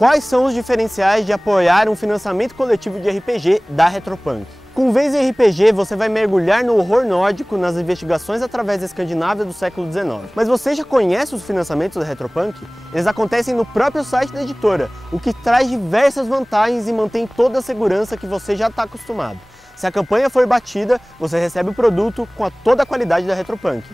Quais são os diferenciais de apoiar um financiamento coletivo de RPG da Retropunk? Com Vez RPG, você vai mergulhar no horror nórdico nas investigações através da Escandinávia do século XIX. Mas você já conhece os financiamentos da Retropunk? Eles acontecem no próprio site da editora, o que traz diversas vantagens e mantém toda a segurança que você já está acostumado. Se a campanha for batida, você recebe o produto com a toda a qualidade da Retropunk.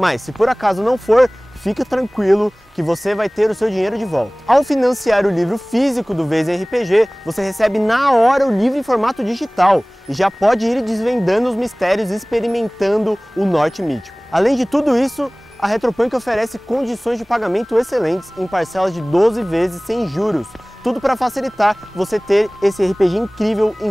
Mas se por acaso não for, fica tranquilo que você vai ter o seu dinheiro de volta. Ao financiar o livro físico do Vez RPG, você recebe na hora o livro em formato digital e já pode ir desvendando os mistérios experimentando o norte mítico. Além de tudo isso, a Retropunk oferece condições de pagamento excelentes em parcelas de 12 vezes sem juros, tudo para facilitar você ter esse RPG incrível em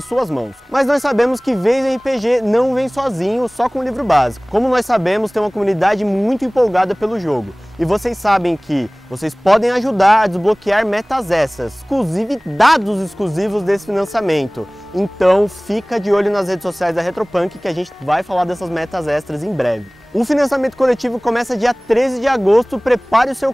suas mãos. Mas nós sabemos que Vez RPG não vem sozinho, só com o livro básico. Como nós sabemos, tem uma comunidade muito empolgada pelo jogo. E vocês sabem que vocês podem ajudar a desbloquear metas essas, inclusive dados exclusivos desse financiamento. Então fica de olho nas redes sociais da Retropunk que a gente vai falar dessas metas extras em breve. O financiamento coletivo começa dia 13 de agosto, prepare o seu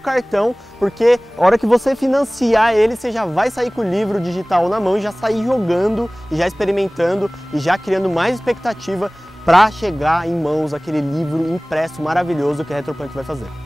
cartão, porque a hora que você financiar ele, você já vai sair com o livro digital na mão, já sair jogando, e já experimentando e já criando mais expectativa para chegar em mãos aquele livro impresso maravilhoso que a Retropunk vai fazer.